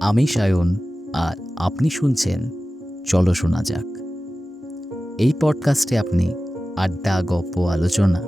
আমি সায়ন, আর আপনি শুনছেন চলো শোনা যাক। এই পডকাস্টে আপনি আড্ডা, গপ্প, আলোচনা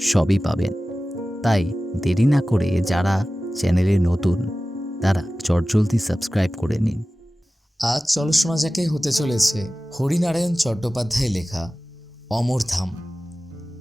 সবই পাবেন। তাই দেরি না করে যারা চ্যানেলে নতুন, তারা চটজলদি সাবস্ক্রাইব করে নিন। আজ চলো শোনা যাকে হতে চলেছে হরিনারায়ণ চট্টোপাধ্যায় লেখা অমর ধাম।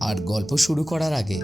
আর গল্প শুরু করার আগে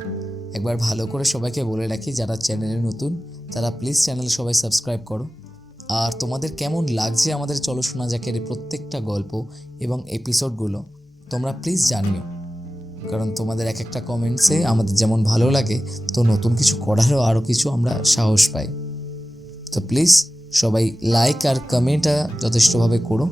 একবার ভালো করে সবাইকে বলে রাখি, যারা চ্যানেলে নতুন, তারা প্লিজ চ্যানেল সবাই সাবস্ক্রাইব করো। আর তোমাদের কেমন লাগছে আমাদের চলো শোনা যাকের প্রত্যেকটা গল্প এবং এপিসোডগুলো তোমরা প্লিজ জানিও। কারণ তোমাদের এক একটা কমেন্টসে আমাদের যেমন ভালো লাগে, তো নতুন কিছু করারও আরও কিছু আমরা সাহস পাই। তো প্লিজ সবাই লাইক আর কমেন্টটা যথেষ্টভাবে করো।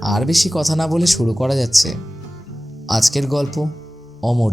আর বেশি কথা না বলে শুরু করা যাচ্ছে। আজকের গল্প, অমর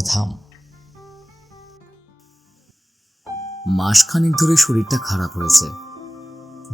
মাসখানেক ধরে শরীরটা খারাপ হয়েছে।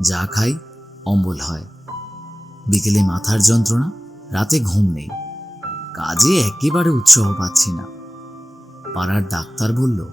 যা খাই অম্বল হয়। বিকেলে মাথার যন্ত্রণা, রাতে ঘুম নেই। কাজে একেবারে উৎসাহ পাচ্ছি না। পাড়ার ডাক্তার বলল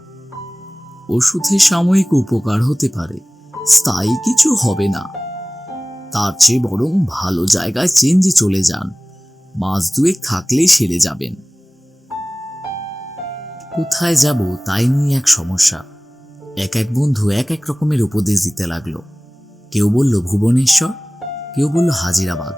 ওষুধে সাময়িক উপকার হতে পারে, স্থায়ী কিছু হবে না। তার চেয়ে বরং ভালো জায়গায় চেঞ্জে চলে যান। মাস দুয়েক থাকলেই সেরে যাবেন। কোথায় যাব তাই নিয়ে এক সমস্যা। এক এক বন্ধু এক এক রকমের উপদেশ দিতে লাগল। কেউ বলল ভুবনেশ্বর, কেউ বলল হাজিরাবাগ,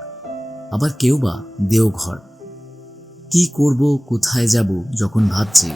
আবার কেউ বা দেওঘর। কি করব, কোথায় যাব যখন ভাবছি,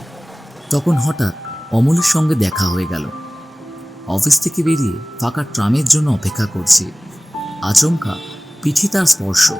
তখন হঠাৎ অমলের সঙ্গে দেখা হয়ে গেল। অফিস থেকে বেরিয়ে ফাঁকা ট্রামের জন্য অপেক্ষা করছি। আচমকা পিঠে তার স্পর্শ।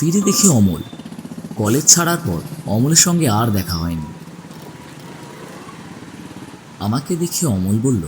ফিরে দেখি অমল। কলেজ ছাড়ার পর অমলের সঙ্গে আর দেখা হয়নি। আমাকে দেখে অমল বলল,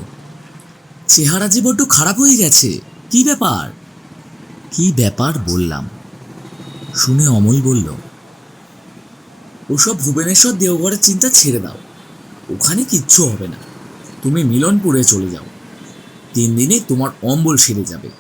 চেহারা যে বড্ড খারাপ হয়ে গেছে, কি ব্যাপার? কি ব্যাপার বললাম? শুনে অমল বলল, ওসব ভুবনেশ্বর দেওঘরের চিন্তা ছেড়ে দাও, ওখানে কিচ্ছু হবে না, তুমি মিলনপুরে চলে যাও, তিন দিনে তোমার অম্বল সেরে যাবে।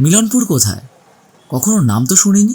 মিলনপুর কোথায়? কখনো নাম তো শুনিনি?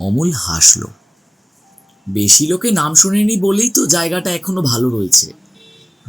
অমল হাসল। বেশি লোকে নাম শোনেনি বলেই তো জায়গাটা এখনও ভালো রয়েছে।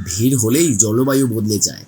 ভিড় হলেই জলবায়ু বদলে যায়।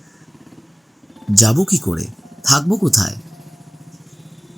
যাব কি করে? থাকব কোথায়?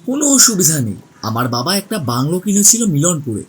কোনো অসুবিধা নেই। আমার বাবা একটা বাংলো কিনেছিল মিলনপুরে।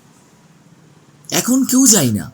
এখন কেউ যাই না।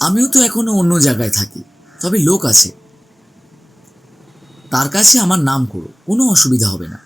আমিও তো এখনও অন্য জায়গায় থাকি, তবে লোক আছে। তার কাছে আমার নাম করো, কোনো অসুবিধা হবে না।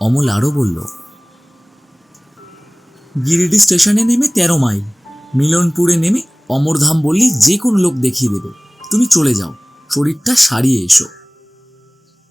অমল আরও বলল গিরিডি স্টেশনে নেমে তেরো মাইল। মিলনপুরে নেমে অমরধাম বললেই যে কোনো লোক দেখিয়ে দেবে। তুমি চলে যাও, শরীরটা সারিয়ে এসো।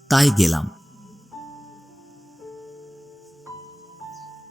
তাই গেলাম।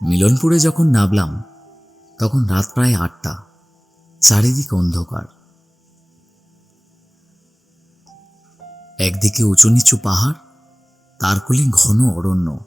মিলনপুরে যখন নামলাম, তখন রাত প্রায় আটটা। চারিদিক অন্ধকার। একদিকে উঁচু নিচু পাহাড়, তার কোলে ঘন অরণ্য।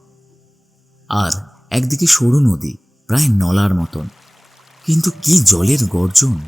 আর একদিকে সরু নদী। প্রায় নলার মতন। কিন্তু কি জলের গর্জন?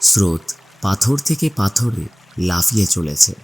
স্রোত পাথর থেকে পাথরে লাফিয়ে চলেছে।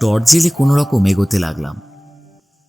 টর্চ জেলে কোনো রকম এগোতে লাগলাম।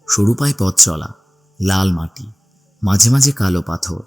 সরু পায়ে পথ চলা, লাল মাটি, মাঝে মাঝে কালো পাথর,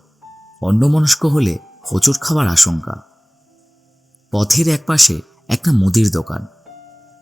অন্যমনস্ক হলে হোঁচট খাবার আশঙ্কা। পথের একপাশে একটা মুদির দোকান।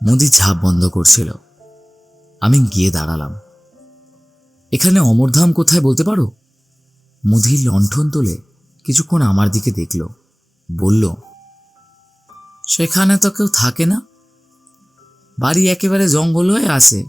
মুদির ঝাঁপ বন্ধ করছিল। আমি গিয়ে দাঁড়ালাম। এখানে অমরধাম কোথায় বলতে পারো? মুদির লণ্ঠন তোলে কিছুক্ষণ আমার দিকে দেখল, বলল, সেখানে তো কেউ থাকে না। বাড়ি একেবারে জঙ্গল হয়ে আছে।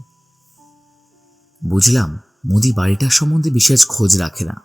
বুঝলাম, মুদি বাড়িটার সম্বন্ধে বিশেষ খোঁজ রাখে না।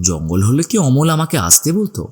জঙ্গল হলে কি অমল আমাকে আসতে বলতো?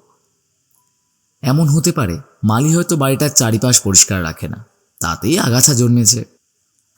এমন হতে পারে, মালি হয়তো বাড়িটার চারিপাশ পরিষ্কার রাখে না, তাতেই আগাছা জন্মেছে।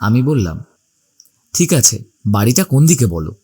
আমি বললাম ঠিক আছে, বাড়িটা কোন দিকে বলো?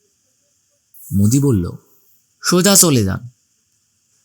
মুদি বলল, সোজা চলে যান।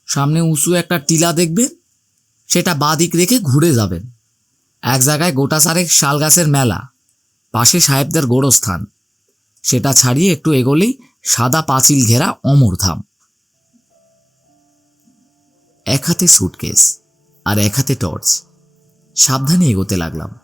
সামনে উঁচু একটা টিলা দেখবেন, সেটা বাদিক রেখে ঘুরে যাবেন। এক জায়গায় গোটা সারেক শাল গাছের মেলা, পাশে সাহেবদের গোরস্থান। সেটা ছাড়িয়ে একটু এগোলেই সাদা পাঁচিল ঘেরা অমরধাম এক হাতে সুটকেস আর এক হাতে টর্চ সাবধানে এগোতে লাগলাম।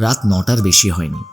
রাত নটার বেশি হয়নি।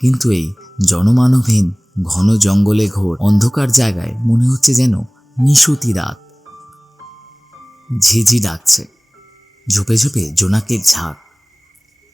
কিন্তু এই জনমানবহীন ঘন জঙ্গলে ঘোর অন্ধকার জায়গায় মনে হচ্ছে যেন নিশুতি রাত। ঝিঝি ডাকছে। ঝোপে ঝোপে জোনাকের ঝাঁক।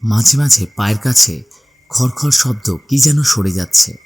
মাঝে মাঝে পায়ের কাছে খড়খড় শব্দ কি যেন সরে যাচ্ছে।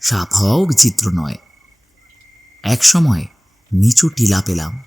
সাপ হওয়াও বিচিত্র নয়। এক সময় নিচু টিলা পেলাম।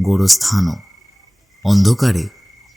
গোরস্থানও। অন্ধকারে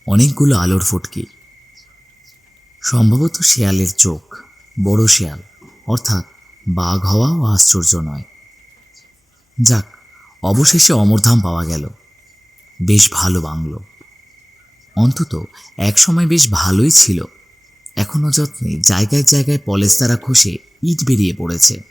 অনেকগুলো আলোর ফুটকি। সম্ভবত শেয়ালের চোখ। বড় শেয়াল। অর্থাৎ বাঘ হওয়াও আশ্চর্য নয়। যাক, অবশেষে অমরধাম পাওয়া গেল। বেশ ভালো বাংলো। অন্তত এক সময় বেশ ভালোই ছিল। এখনও যত্নে জায়গায় জায়গায় পলেস্তারা খসে ইট বেরিয়ে পড়েছে।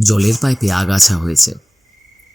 জলের পাইপে আগাছা হয়েছে।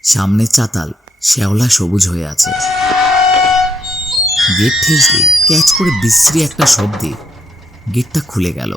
সামনে চাতাল শ্যাওলা সবুজ হয়ে আছে। গেট ঠেসলে ক্যাচ করে বিশ্রী একটা শব্দে গেটটা খুলে গেল।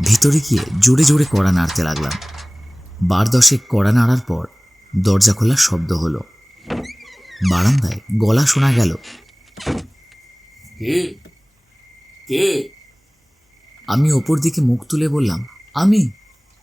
ভিতরে গিয়ে জোরে জোরে কড়া নাড়তে লাগলাম। বার দশেক কড়া নাড়ার পর দরজা খোলার শব্দ হলো। বারান্দায় গলা শোনা গেল কে? কে? আমি ওপর দিকে মুখ তুলে বললাম আমি?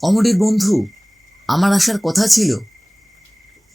অমরের বন্ধু? আমার আসার কথা ছিল?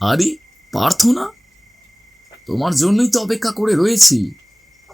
আরে পার্থ না তোমার জন্যই তো অপেক্ষা করে রয়েছি।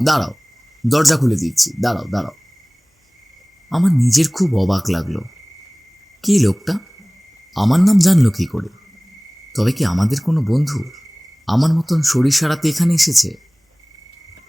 দাঁড়াও দরজা খুলে দিচ্ছি। দাঁড়াও দাঁড়াও। আমার নিজের খুব অবাক লাগল। কি লোকটা? আমার নাম জানলো কি করে? তবে কি আমাদের কোনো বন্ধু? আমার মতন শরীর সারাতে এখানে এসেছে?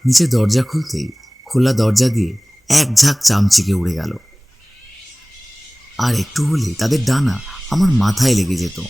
নিচে দরজা খুলতেই খোলা দরজা দিয়ে এক ঝাঁক চামচিকে উড়ে গেল। আর একটু হলে তাদের ডানা আমার মাথায় লেগে যেত।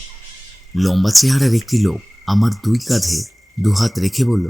লম্বা চেহারার একটি লোক আমার দুই কাঁধে দুহাত রেখে বলল,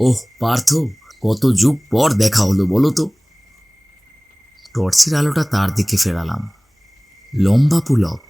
ওহ, পার্থ, কত যুগ পর দেখা হলো বলো তো? টর্চের আলোটা তার দিকে ফেরালাম। লম্বা পুলক।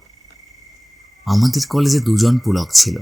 আমাদের কলেজে দুজন পুলক ছিল।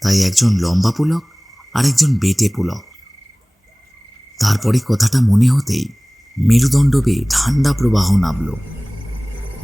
তাই একজন লম্বা পুলক আর একজন বেটে পুলক। তারপরে কথাটা মনে হতেই মেরুদণ্ড বেয়ে ঠান্ডা প্রবাহ নামল।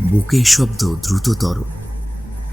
বুকের শব্দ দ্রুততর।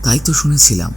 তাই তো শুনেছিলাম,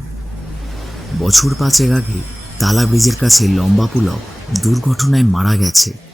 বছর পাঁচের আগে তালা ব্রিজের কাছে লম্বা পুলক দুর্ঘটনায় মারা গেছে।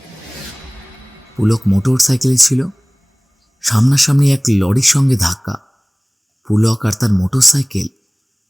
পুলক মোটর সাইকেলে ছিল। সামনাসামনি এক লরির সঙ্গে ধাক্কা। পুলক আর তার মোটর সাইকেল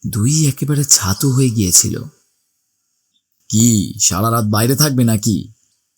দুই একেবারে ছাতু হয়ে গিয়েছিল। কি, সারা রাত বাইরে থাকবে নাকি?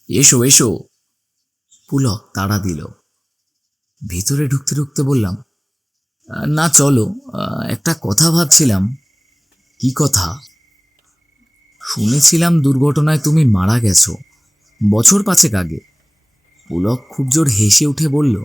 এসো এসো। পুলক তাড়া দিল। ভিতরে ঢুকতে ঢুকতে বললাম, না, চলো। একটা কথা ভাবছিলাম। কি কথা? শুনেছিলাম দুর্ঘটনায় তুমি মারা গেছো, বছর পাঁচেক আগে। পুলক খুব জোর হেসে উঠে বলল,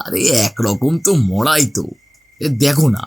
আরে, একরকম তো মরাই তো। দেখো না,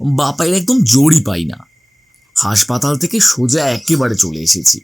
বাপাইয়ের একদম জোরই পাই না। হাসপাতাল থেকে সোজা একেবারে চলে এসেছি।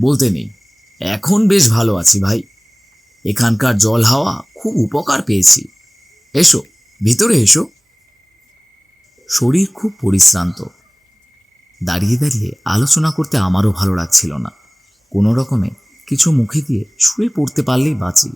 বলতে নেই, এখন বেশ ভালো আছি ভাই। এখানকার জল হাওয়া খুব উপকার পেয়েছি। এসো, ভিতরে এসো। শরীর খুব পরিশ্রান্ত। দাঁড়িয়ে দাঁড়িয়ে আলোচনা করতে আমারও ভালো লাগছিল না। কোনো রকমে কিছু মুখে দিয়ে শুয়ে পড়তে পারলেই বাঁচি।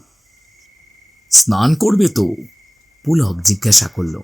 স্নান করবে তো? পুলক জিজ্ঞাসা করল।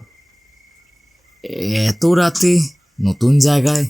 এত রাতে নতুন জায়গায়?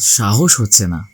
সাহস হচ্ছে না।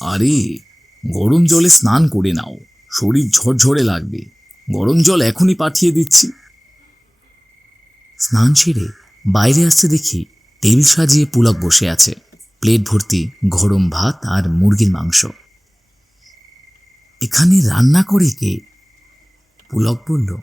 আরে, গরম জলে স্নান করে নাও। শরীর ঝরঝরে লাগবে। গরম জল এখনই পাঠিয়ে দিচ্ছি। স্নান সেরে বাইরে আসতে দেখি টেবিল সাজিয়ে পুলক বসে আছে। প্লেট ভর্তি গরম ভাত আর মুরগির মাংস। এখানে রান্না করে কে? পুলক বলল,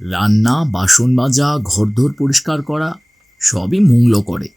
রান্না, বাসন মাজা, ঘরদোর পরিষ্কার করা, সবই মূল্য করে।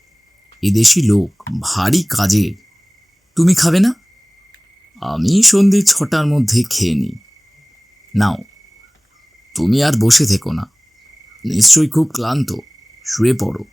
এদেশি লোক, ভারী কাজের। তুমি খাবে না? আমি সন্ধে ছটার মধ্যে খেয়ে নিই। নাও, তুমি আর বসে থেকো না। নিশ্চয়ই খুব ক্লান্ত, শুয়ে পড়ো।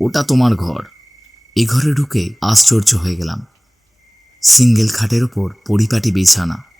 ওটা তোমার ঘর। এ ঘরে ঢুকে আশ্চর্য হয়ে গেলাম। সিঙ্গেল খাটের ওপর পরিপাটি বিছানা।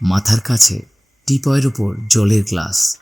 মাথার কাছে টিপয়ের ওপর জলের গ্লাস।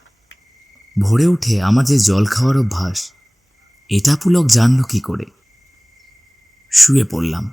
ভোরে উঠে আমার যে জল খাওয়ার অভ্যাস, এটা পুলক জানল কি করে? শুয়ে পড়লাম।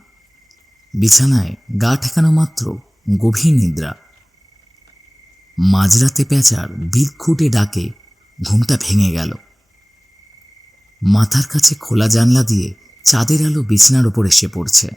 বিছানায় গা ঠেকানো মাত্র গভীর নিদ্রা। মাঝরাতে পেঁচার বিদ খুঁটে ডাকে ঘুমটা ভেঙে গেল। মাথার কাছে খোলা জানলা দিয়ে চাঁদের আলো বিছানার ওপর এসে পড়ছে।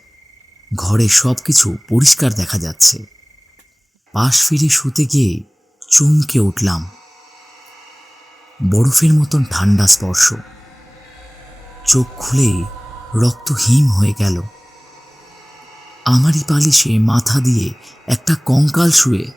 ঘরে সব কিছু পরিষ্কার দেখা যাচ্ছে। পাশ ফিরে শুতে গিয়ে চমকে উঠলাম। বরফের মতন ঠান্ডা স্পর্শ। চোখ খুলেই রক্ত হিম হয়ে গেল। আমারই পালিশে মাথা দিয়ে একটা কঙ্কাল শুয়ে,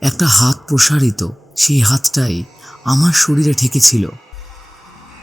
একটা হাত প্রসারিত, সেই হাতটাই আমার শরীরে ঠেকেছিল।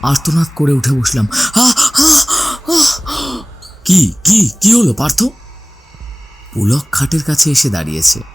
আর্তনাদ করে উঠে বসলাম! কি কি কি হলো পার্থ? পুলক খাটের কাছে এসে দাঁড়িয়েছে।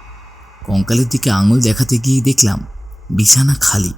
কঙ্কালের দিকে আঙুল দেখাতে গিয়ে দেখলাম বিছানা খালি।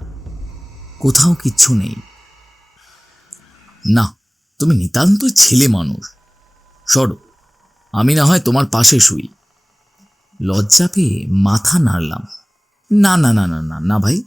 কোথাও কিচ্ছু নেই। না, তুমি নিতান্ত ছেলে মানুষ। সরো, আমি না হয় তোমার পাশে শুই। লজ্জা পেয়ে মাথা নাড়লাম। না না না না না না ভাই,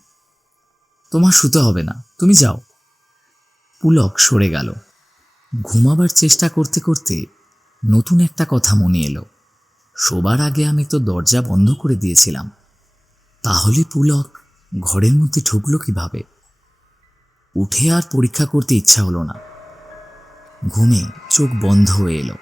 তোমার শুতে হবে না, তুমি যাও। পুলক সরে গেল। ঘুমাবার চেষ্টা করতে করতে নতুন একটা কথা মনে এলো। শোবার আগে আমি তো দরজা বন্ধ করে দিয়েছিলাম। তাহলে পুলক ঘরের মধ্যে ঢুকলো কীভাবে? উঠে আর পরীক্ষা করতে ইচ্ছা হলো না। ঘুমে চোখ বন্ধ হয়ে এলো।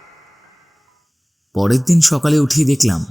পরের দিন সকালে উঠিয়ে দেখলাম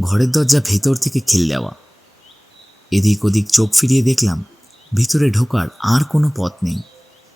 ঘরের দরজা ভেতর থেকে খিল দেওয়া। এদিক ওদিক চোখ ফিরিয়ে দেখলাম ভিতরে ঢোকার আর কোনো পথ নেই।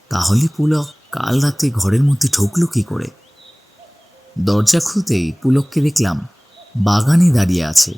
তাহলে পুলক কাল রাতে ঘরের মধ্যে ঢুকলো কি করে? দরজা খুলতেই পুলককে দেখলাম বাগানে দাঁড়িয়ে আছে।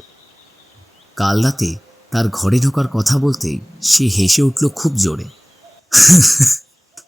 কাল রাতে তার ঘরে ঢোকার কথা বলতেই সে হেসে উঠল খুব জোরে।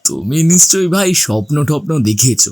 তুমি নিশ্চয়ই ভাই স্বপ্ন টপ্ন দেখেছ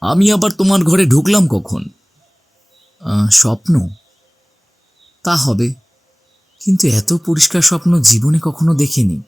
আমি আবার তোমার ঘরে ঢুকলাম কখন? স্বপ্ন? তা হবে। কিন্তু এত পরিষ্কার স্বপ্ন জীবনে কখনো দেখিনি।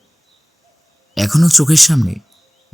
এখনও চোখের সামনে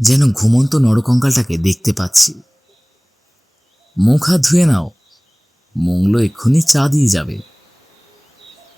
যেন ঘুমন্ত নরকঙ্কালটাকে দেখতে পাচ্ছি। মুখ হাত ধুয়ে নাও। মঙ্গল এক্ষুনি চা দিয়ে যাবে।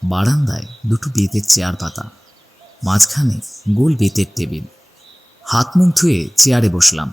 বারান্দায় দুটো বেতের চেয়ার পাতা, মাঝখানে গোল বেতের টেবিল। হাত মুখ ধুয়ে চেয়ারে বসলাম।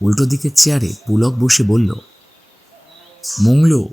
উল্টো দিকের চেয়ারে পুলক বসে বলল মঙ্গল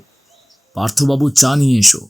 পার্থবাবু চা নিয়ে এসো।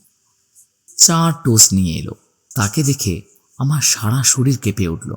চা টোস্ট নিয়ে এলো। তাকে দেখে আমার সারা শরীর কেঁপে উঠল।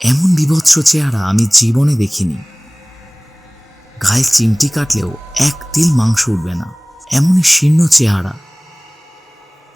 এমন বিভৎস চেহারা আমি জীবনে দেখিনি। গায়ে চিমটি কাটলেও এক তিল মাংস উঠবে না। এমনই শীর্ণ চেহারা।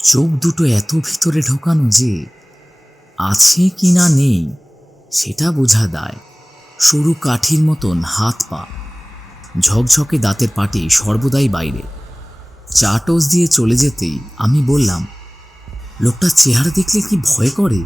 চোখ দুটো এত ভিতরে ঢোকানো যে, আছে কি না নেই, সেটা বোঝা দায়। সরু কাঠির মতন হাত পা, ঝকঝকে দাঁতের পাটি সর্বদাই বাইরে। চা টোস দিয়ে চলে যেতেই আমি বললাম লোকটার চেহারা দেখলে কি ভয় করে?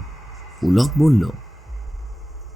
পুলক বলল,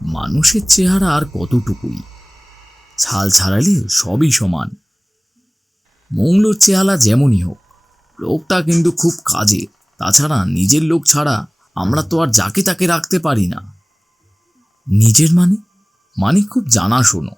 মানুষের চেহারা আর কতটুকুই? ছাল ছাড়ালে সবই সমান। মঙ্গলোর চেহারা যেমনই হোক, লোকটা কিন্তু খুব কাজে। তাছাড়া নিজের লোক ছাড়া আমরা তো আর যাকে তাকে রাখতে পারি না। নিজের মানে? মানে খুব জানাশোনো।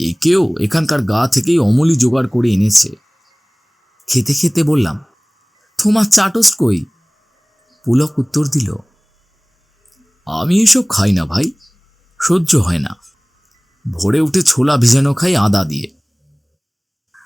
একেও এখানকার গা থেকেই অমলি জোগাড় করে এনেছে। খেতে খেতে বললাম, তোমার চাটস কই? পুলক উত্তর দিল, আমি এসব খাই না ভাই, সহ্য হয় না। ভোরে উঠে ছোলা ভিজানো খাই আদা দিয়ে।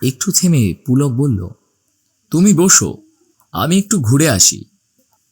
একটু থেমে পুলক বলল, তুমি বসো, আমি একটু ঘুরে আসি।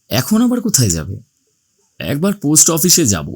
এখন আবার কোথায় যাবে? একবার পোস্ট অফিসে যাব।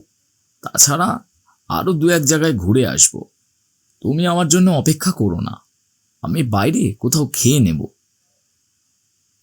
তাছাড়া আরও দু এক জায়গায় ঘুরে আসব। তুমি আমার জন্য অপেক্ষা করো না। আমি বাইরে কোথাও খেয়ে নেব।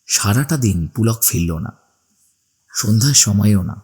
সারাটা দিন পুলক ফিরল না। সন্ধ্যার সময়ও না।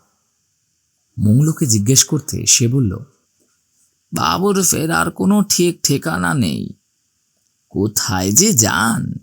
মঙ্গলকে জিজ্ঞেস করতে সে বলল, বাবুর ফেরার কোনো ঠিক ঠিকানা নেই। কোথায় যে যান?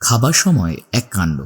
খাবার সময় এক কাণ্ড।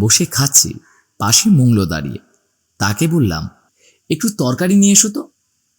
বসে খাচ্ছি, পাশে মঙ্গল দাঁড়িয়ে। তাকে বললাম, একটু তরকারি নিয়ে এসো তো,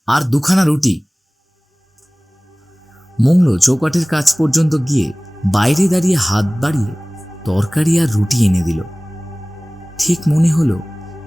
আর দুখানা রুটি। মঙ্গল চৌকাঠের কাজ পর্যন্ত গিয়ে বাইরে দাঁড়িয়ে হাত বাড়িয়ে তরকারি আর রুটি এনে দিল। ঠিক মনে হলো,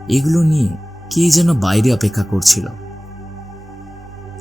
এগুলো নিয়ে কে যেন বাইরে অপেক্ষা করছিল।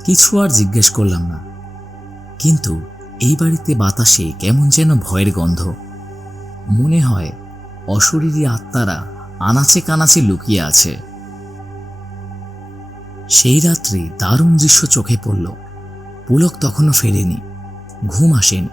কিছু আর জিজ্ঞেস করলাম না। কিন্তু এই বাড়িতে বাতাসে কেমন যেন ভয়ের গন্ধ। মনে হয় অশরীরী আত্মারা আনাচে কানাচে লুকিয়ে আছে। সেই রাত্রে দারুণ দৃশ্য চোখে পড়ল। পুলক তখনও ফেরেনি। ঘুম আসেনি।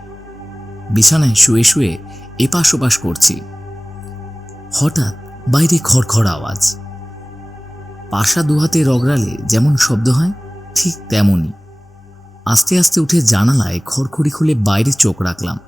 বিছানায় শুয়ে শুয়ে এপাশ ওপাশ করছি। হঠাৎ বাইরে খড়খড় আওয়াজ। পাশা দুহাতে রগড়ালে যেমন শব্দ হয় ঠিক তেমনই। আস্তে আস্তে উঠে জানালায় খড়খড়ি খুলে বাইরে চোখ রাখলাম।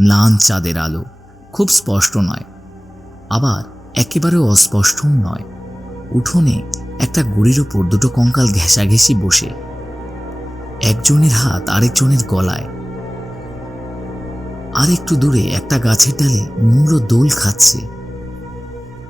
ম্লান চাঁদের আলো, খুব স্পষ্ট নয়। আবার একেবারে অস্পষ্টও নয়। উঠোনে একটা গুড়ির ওপর দুটো কঙ্কাল ঘেঁষাঘেঁষি বসে। একজনের হাত আরেকজনের গলায়। আর একটু দূরে একটা গাছের ডালে মূল দোল খাচ্ছে।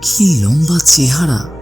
কি লম্বা চেহারা!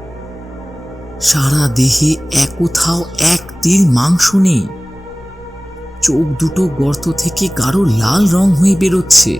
সারা দেহে এক কোথাও এক তীর মাংস নেই। চোখ দুটো গর্ত থেকে গাঢ় লাল রং হয়ে বেরোচ্ছে।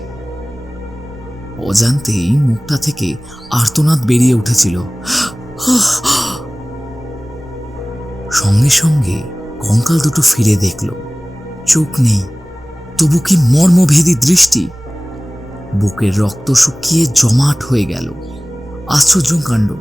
অজান্তেই মুখটা থেকে আর্তনাদ বেরিয়ে উঠেছিল। সঙ্গে সঙ্গে কঙ্কাল দুটো ফিরে দেখল। চোখ নেই, তবু কি মর্মভেদী দৃষ্টি? বুকের রক্ত শুকিয়ে জমাট হয়ে গেল। আশ্চর্য কাণ্ড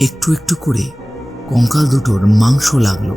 একটু একটু করে কঙ্কাল দুটোর মাংস লাগল।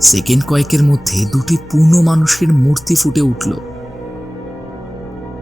সেকেন্ড কয়েকের মধ্যে দুটি পূর্ণ মানুষের মূর্তি ফুটে উঠল।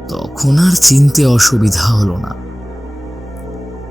তখন আর চিনতে অসুবিধা হলো না।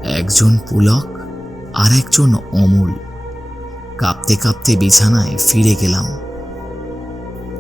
একজন পুলক আর একজন অমূল কাঁপতে কাঁপতে বিছানায় ফিরে গেলাম।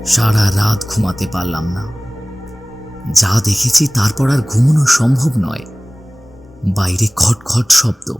সারা রাত ঘুমাতে পারলাম না। যা দেখেছি তারপর আর ঘুমানো সম্ভব নয়। বাইরে খটখট শব্দ।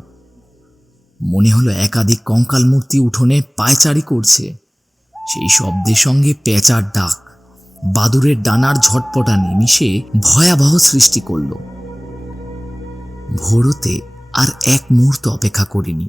মনে হলো একাধিক কঙ্কাল মূর্তি উঠোনে পায়চারি করছে। সেই শব্দের সঙ্গে পেঁচার ডাক, বাদুরের ডানার ঝটপটানি মিশে ভয়াবহ সৃষ্টি করল। ভোরতে আর এক মুহূর্ত অপেক্ষা করিনি।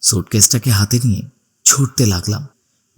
সুটকেসটাকে হাতে নিয়ে ছুটতে লাগলাম।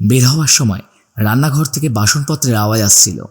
বের হওয়ার সময় রান্নাঘর থেকে বাসনপত্রের আওয়াজ আসছিল।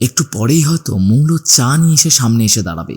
একটু পরেই হয়তো মুংলো চা নিয়ে এসে সামনে এসে দাঁড়াবে।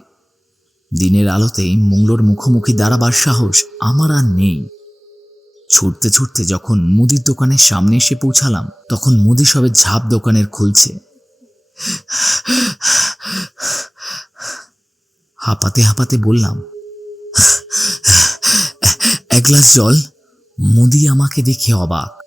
দিনের আলোতেই মুংলোর মুখোমুখি দাঁড়াবার সাহস আমার আর নেই। ছুটতে ছুটতে যখন মুদির দোকানের সামনে এসে পৌঁছালাম, তখন মুদি সবে ঝাপ দোকানের খুলছে। হাঁপাতে হাঁপাতে বললাম, এক গ্লাস জল? মুদি আমাকে দেখে অবাক।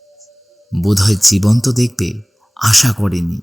বোধহয় জীবন্ত দেখবে আশা করেনি।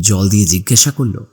জল দিয়ে জিজ্ঞাসা করল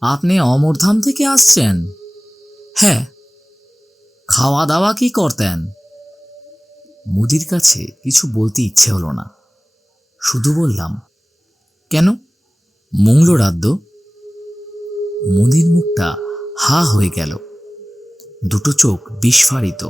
আপনি অমরধাম থেকে আসছেন? হ্যাঁ। খাওয়া দাওয়া কি করতেন? মুদির কাছে কিছু বলতে ইচ্ছে হলো না। শুধু বললাম, কেন? মঙ্গল রাদ্য মুদির মুখটা হা হয়ে গেল। দুটো চোখ বিস্ফারিত।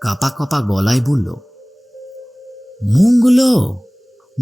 কাপা কাপা গলায় বলল, মুঙ্গল?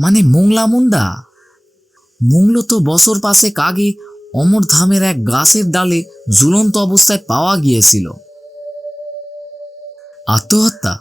মানে মোংলা মুন্ডা? মুংল তো বছর পাশে আগে অমরধামের এক গাছের ডালে ঝুলন্ত অবস্থায় পাওয়া গিয়েছিল। আত্মহত্যা?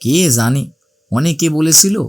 কে জানে? অনেকে বলেছিল,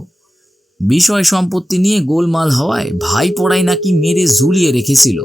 বিষয় সম্পত্তি নিয়ে গোলমাল হওয়ায় ভাই পড়াই নাকি মেরে ঝুলিয়ে রেখেছিল।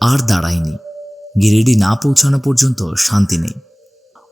আর দাঁড়ায়নি। গিরিডি না পৌঁছানো পর্যন্ত শান্তি নেই।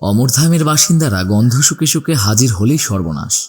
অমরধামের বাসিন্দারা গন্ধ শুকে শুকে হাজির হলেই সর্বনাশ।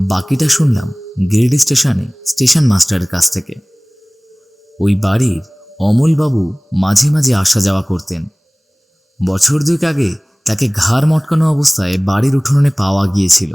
বাকিটা শুনলাম গিরিডি স্টেশনে স্টেশন মাস্টারের কাছ থেকে। ওই বাড়ির অমলবাবু মাঝে মাঝে আসা যাওয়া করতেন। বছর দুয়েক আগে তাকে ঘাড় মটকানো অবস্থায় বাড়ির উঠোনে পাওয়া গিয়েছিল।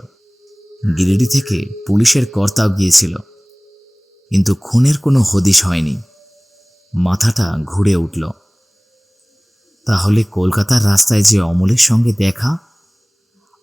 গিরিডি থেকে পুলিশের কর্তাও গিয়েছিল। কিন্তু খুনের কোনো হদিশ হয়নি। মাথাটা ঘুরে উঠল। তাহলে কলকাতার রাস্তায় যে অমলের সঙ্গে দেখা?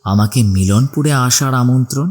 আমাকে মিলনপুরে আসার আমন্ত্রণ?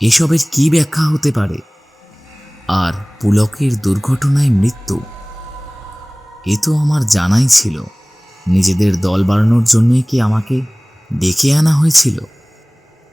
এসবের কি ব্যাখ্যা হতে পারে? আর পুলকের দুর্ঘটনায় মৃত্যু? এ তো আমার জানাই ছিল। নিজেদের দল বাড়ানোর জন্যই কি আমাকে ডেকে আনা হয়েছিল?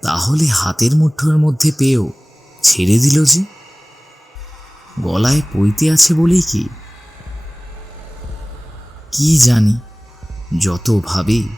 তাহলে হাতের মুঠোর মধ্যে পেয়েও ছেড়ে দিল যে? গলায় পইতে আছে বলেই কি? কি জানি? যত ভাবি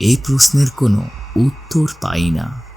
এই প্রশ্নের কোনো উত্তর পাই না।